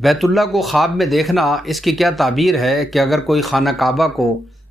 बैतुल्ला को ख्वाब में देखना इसकी क्या ताबीर है कि अगर कोई खाना काबा को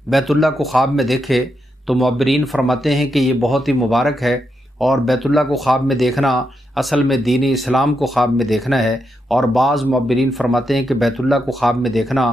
बैतुल्ला को ख्वाब में देखे तो मबरीन फरमाते हैं कि ये बहुत ही मुबारक है और बैतुल्ला को ख्वाब में देखना असल में दीन इस्लाम को ख्वाब में देखना है और बाज़ मबरीन फरमाते हैं कि बैतुल्ला को ख्वाब में देखना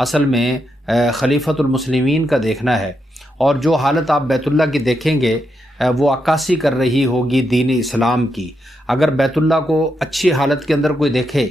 असल में खलीफतुलमसलिमीन का देखना है। और जो हालत आप बैतुल्ला की देखेंगे वो अक्कासी कर रही होगी दीन इस्लाम की। अगर बैतुल्ला को अच्छी हालत के अंदर कोई देखे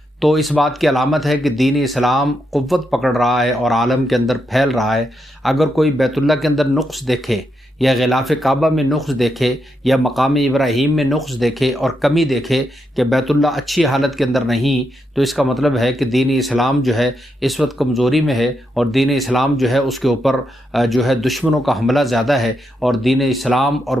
तो इस बात की अलामत है कि दीन इस्लाम क़वत पकड़ रहा है और आलम के अंदर फैल रहा है। अगर कोई बैतुल्ला के अंदर नुक्स देखे, या गिलाफ काबा में नुक्स देखे, या मकाम इब्राहिम में नुक्स देखे और कमी देखे कि बैतुल्ला अच्छी हालत के अंदर नहीं तो इसका मतलब है कि दीन इस्लाम जो है, इस वक्त कमज़ोरी में है और दीन इस्लाम जो है, उसके ऊपर जो है दुश्मनों का हमला ज़्यादा है और दीन इस्लाम और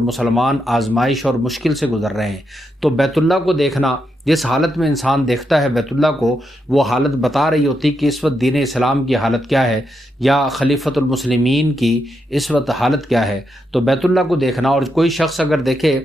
मुसलमान आजमाइश और मुश्किल से गुजर रहे हैं। तो बैतुल्ला को देखना जिस हालत में इंसान देखता है बैतुल्ला को, वो हालत बता रही होती कि इस वक्त दीन इस्लाम की हालत क्या है या खलीफतुलमसलिमीन की इस वक्त हालत क्या है। तो बैतुल्ला को देखना और कोई शख्स अगर देखे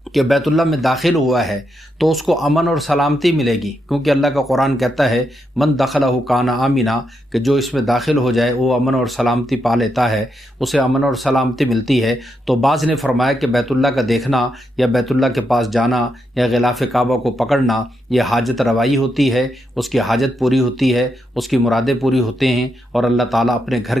कि बैतुल्ला में दाखिल हुआ है तो उसको अमन और सलामती मिलेगी। क्योंकि अल्लाह का कुरान कहता है, मन दखला काना आमिना कि जो इसमें दाखिल हो जाए, वो अमन और सलामती पा लेता है। उसे अमन और सलामती मिलती है। तो बाज़ ने फरमाया कि बैतुल्ला का देखना, या बैतुल्ला के पास जाना, या गिलाफ काबा को पकड़ना यह हाजत रवाई होती है। उसकी हाजत पूरी होती है, उसकी मुरादें पूरी होते हैं, और अल्लाह ताला अपने घर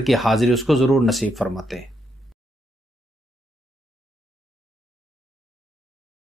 की हाजिरी उसको ज़रूर नसीब फरमाते हैं।